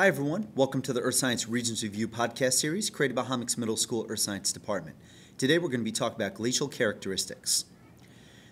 Hi, everyone. Welcome to the Earth Science Regions Review podcast series created by Hommocks Middle School Earth Science Department. Today, we're going to be talking about glacial characteristics.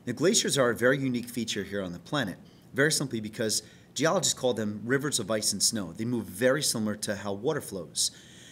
The glaciers are a very unique feature here on the planet, very simply because geologists call them rivers of ice and snow. They move very similar to how water flows,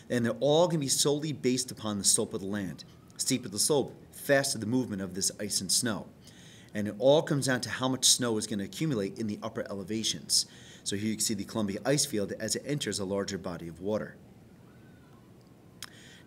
and they're all going to be solely based upon the slope of the land. Steeper the slope, faster the movement of this ice and snow. And it all comes down to how much snow is going to accumulate in the upper elevations. So here you can see the Columbia ice field as it enters a larger body of water.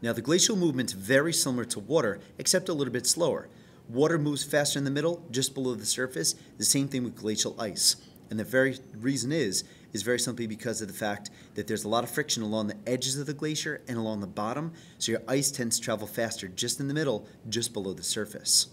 Now the glacial movement is very similar to water, except a little bit slower. Water moves faster in the middle, just below the surface. The same thing with glacial ice. And the very reason is, is very simply because of the fact that there's a lot of friction along the edges of the glacier and along the bottom, so your ice tends to travel faster just in the middle, just below the surface.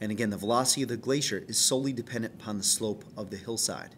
And again, the velocity of the glacier is solely dependent upon the slope of the hillside.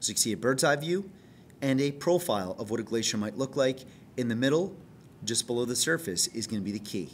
So you can see a bird's eye view and a profile of what a glacier might look like. In the middle, just below the surface, is going to be the key.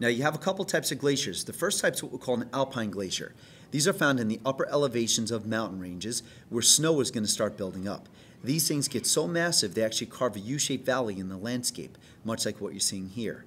Now you have a couple types of glaciers. The first type is what we call an alpine glacier. These are found in the upper elevations of mountain ranges where snow is going to start building up. These things get so massive they actually carve a U-shaped valley in the landscape, much like what you're seeing here.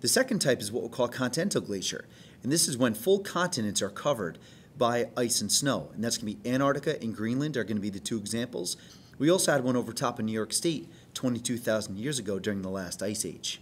The second type is what we'll call continental glacier, and this is when full continents are covered by ice and snow. And that's going to be Antarctica and Greenland are going to be the two examples. We also had one over top of New York State 22,000 years ago during the last ice age.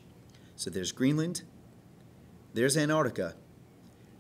So there's Greenland, there's Antarctica,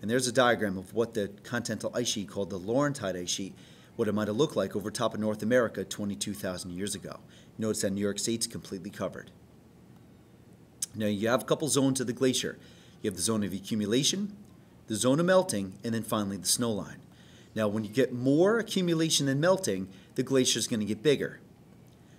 and there's a diagram of what the continental ice sheet called the Laurentide ice sheet, what it might have looked like over top of North America 22,000 years ago. Notice that New York State's completely covered. Now you have a couple zones of the glacier. You have the zone of accumulation the zone of melting, and then finally the snow line. Now, when you get more accumulation than melting, the glacier is going to get bigger.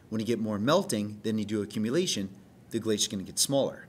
When you get more melting than you do accumulation, the glacier is going to get smaller.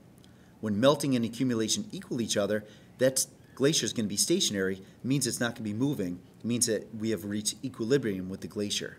When melting and accumulation equal each other, that glacier is going to be stationary, means it's not going to be moving, means that we have reached equilibrium with the glacier.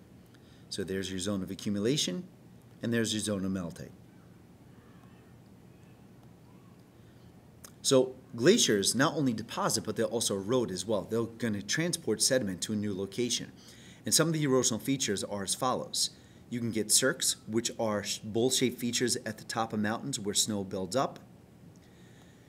So there's your zone of accumulation, and there's your zone of melting. So glaciers not only deposit, but they'll also erode as well. They're going to transport sediment to a new location. And some of the erosional features are as follows. You can get cirques, which are bowl-shaped features at the top of mountains where snow builds up.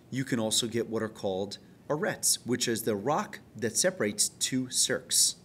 You can also get what are called arêtes, which is the rock that separates two cirques.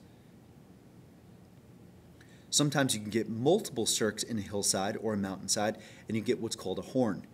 Sometimes you can get multiple cirques in a hillside or a mountainside, and you get what's called a horn.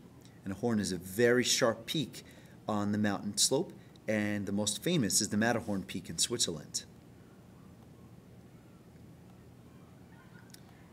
And a horn is a very sharp peak on the mountain slope, and the most famous is the Matterhorn Peak in Switzerland.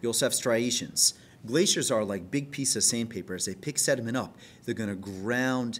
You also have striations. Glaciers are like big pieces of sandpaper. As they pick sediment up, they're going to ground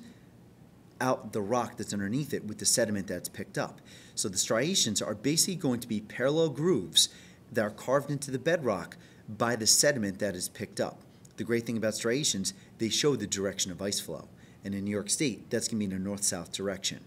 out the rock that's underneath it with the sediment that's picked up. So the striations are basically going to be parallel grooves that are carved into the bedrock by the sediment that is picked up. The great thing about striations, they show the direction of ice flow. And in New York State, that's going to be in a north-south direction.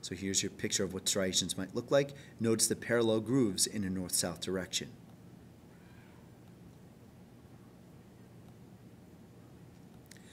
So here's your picture of what striations might look like. Notice the parallel grooves in a north-south direction.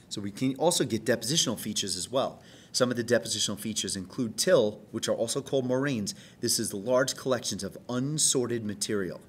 So we can also get depositional features as well. Some of the depositional features include till, which are also called moraines. This is the large collections of unsorted material.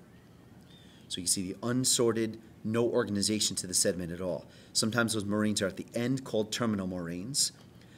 So you see the unsorted no organization to the sediment at all. Sometimes those moraines are at the end called terminal moraines.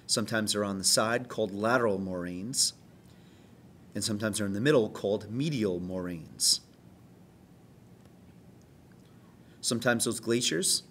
Sometimes they're on the side called lateral moraines. And sometimes they're in the middle called medial moraines. Sometimes those glaciers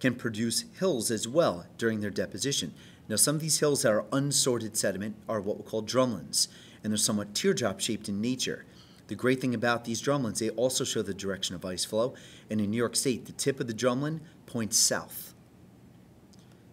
can produce hills as well during their deposition. Now, some of these hills that are unsorted sediment are what we call drumlins, and they're somewhat teardrop shaped in nature. The great thing about these drumlins, they also show the direction of ice flow. And in New York State, the tip of the drumlin points south.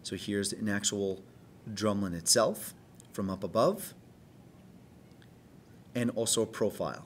So here's an actual drumlin itself from up above, and also a profile.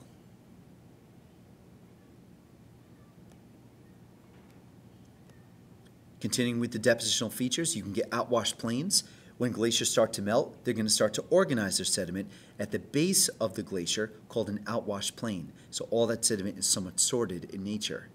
Continuing with the depositional features, you can get outwashed plains. When glaciers start to melt, they're going to start to organize their sediment at the base of the glacier called an outwash plain. So all that sediment is somewhat sorted in nature.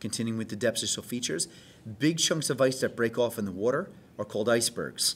Continuing with the depositional features, big chunks of ice that break off in the water are called icebergs.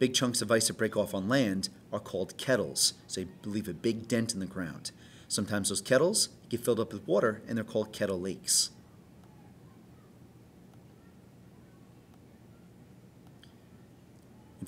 Big chunks of ice that break off on land are called kettles, so they leave a big dent in the ground. Sometimes those kettles get filled up with water and they're called kettle lakes.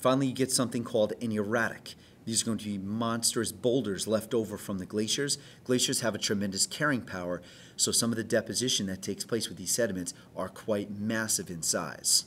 Finally, you get something called an erratic. These are going to be monstrous boulders left over from the glaciers. Glaciers have a tremendous carrying power, so some of the deposition that takes place with these sediments are quite massive in size.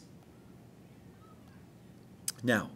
Now,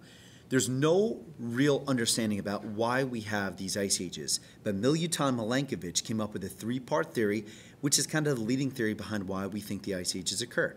there's no real understanding about why we have these ice ages, but Milutin Milankovitch came up with a three part theory, which is kind of the leading theory behind why we think the ice ages occur.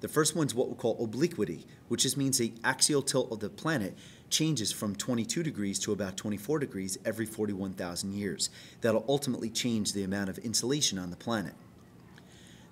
The first one is what we call obliquity, which just means the axial tilt of the planet changes from 22 degrees to about 24 degrees every 41,000 years. That'll ultimately change the amount of insolation on the planet.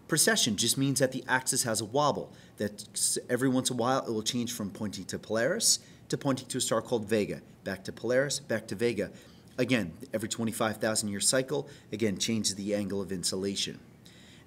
Precession just means that the axis has a wobble, that every once in a while it will change from pointing to Polaris to pointing to a star called Vega, back to Polaris, back to Vega. Again, every 25,000 year cycle, again, changes the angle of insolation.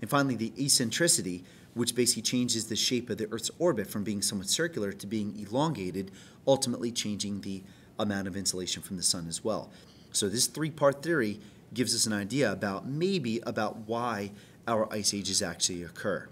And finally, the eccentricity, which basically changes the shape of the Earth's orbit from being somewhat circular to being elongated, ultimately changing the amount of insolation from the sun as well. So this three-part theory gives us an idea about maybe about why our ice ages actually occur.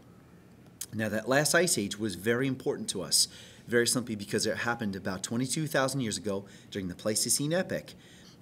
Now that last ice age was very important to us, very simply because it happened about 22,000 years ago during the Pleistocene epoch.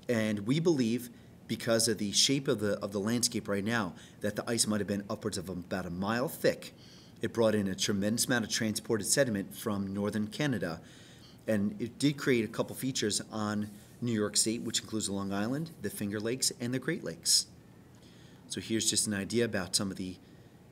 And we believe because of the shape of the, of the landscape right now, that the ice might have been upwards of about a mile thick. It brought in a tremendous amount of transported sediment from northern Canada, and it did create a couple features on New York State, which includes Long Island, the Finger Lakes, and the Great Lakes. So here's just an idea about some of the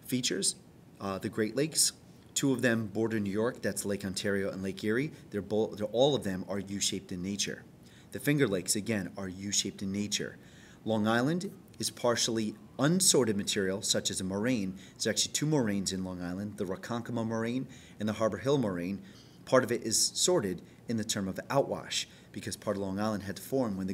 features. Uh, the Great Lakes, two of them border New York, that's Lake Ontario and Lake Erie. They're, they're all of them are U-shaped in nature. The Finger Lakes, again, are U-shaped in nature. Long Island is partially unsorted material, such as a moraine. There's actually two moraines in Long Island, the Ronkonkoma moraine and the Harbor Hill moraine. Part of it is sorted in the term of outwash, because part of Long Island had to form when the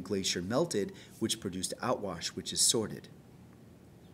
glacier melted, which produced outwash, which is sorted.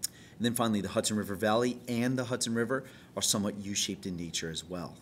And then finally, the Hudson River Valley and the Hudson River are somewhat U-shaped in nature as well.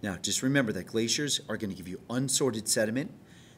Now, just remember that glaciers are going to give you unsorted sediment.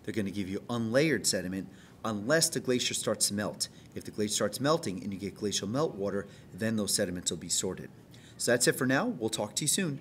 They're going to give you unlayered sediment, unless the glacier starts to melt. If the glacier starts melting and you get glacial meltwater, then those sediments will be sorted. So that's it for now. We'll talk to you soon.